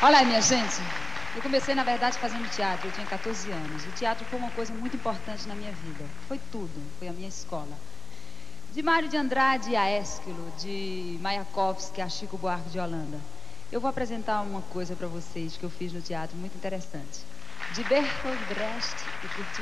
Olha aí, minha gente. Eu comecei, na verdade, fazendo teatro. Eu tinha 14 anos. O teatro foi uma coisa muito importante na minha vida. Foi tudo. Foi a minha escola. De Mário de Andrade a Ésquilo, de Mayakovsky a Chico Buarque de Holanda. Eu vou apresentar uma coisa para vocês que eu fiz no teatro muito interessante. De Bertolt Brecht e Kurt.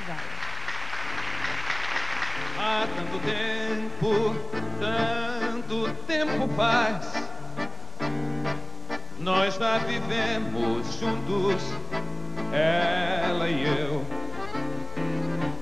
Há tanto tempo, tanto tempo faz nós já vivemos juntos, ela e eu.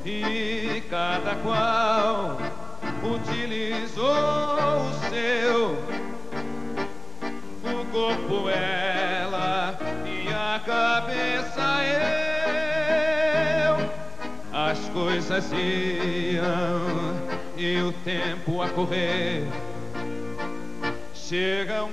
E cada qual utilizou o seu. O corpo ela e a cabeça eu. As coisas iam e o tempo a correr. Chega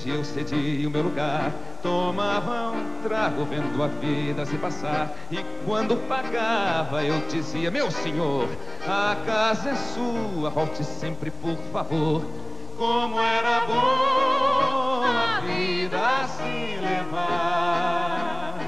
cliente, eu cedi o meu lugar. Tomava um trago vendo a vida se passar. E quando pagava, eu dizia: Meu senhor, a casa é sua, volte sempre, por favor. Como era bom a vida se levar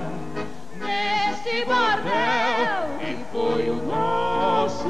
nesse bordel e foi o nosso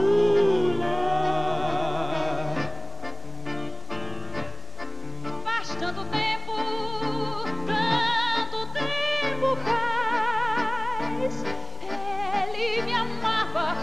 lar. Faz tanto tempo,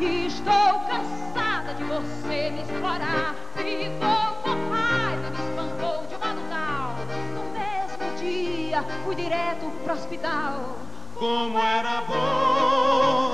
Estou cansada de você me explorar. Ficou com raiva me espancou de modo tal. No mesmo dia fui direto pro hospital. Como era bom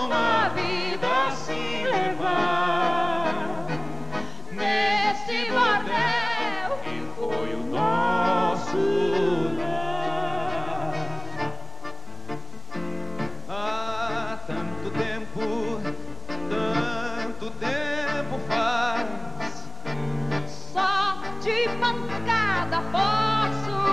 de pancada posso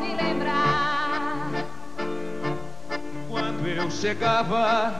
me lembrar. Quando eu chegava,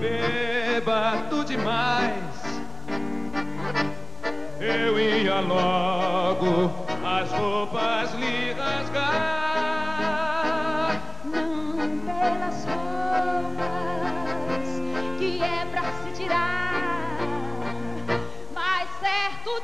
bêbado demais. Eu ia logo as roupas lhe rasgar. Não pelas roupas que é pra se tirar.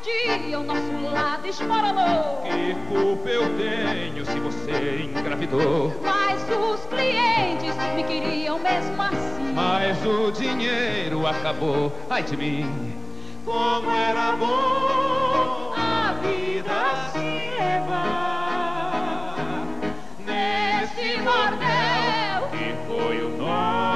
Dia o nosso lado desmoronou. Que culpa eu tenho se você engravidou? Mas os clientes me queriam mesmo assim. Mas o dinheiro acabou, ai de mim. Como era bom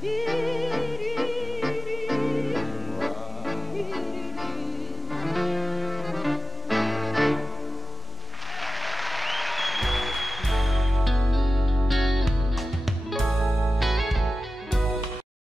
here.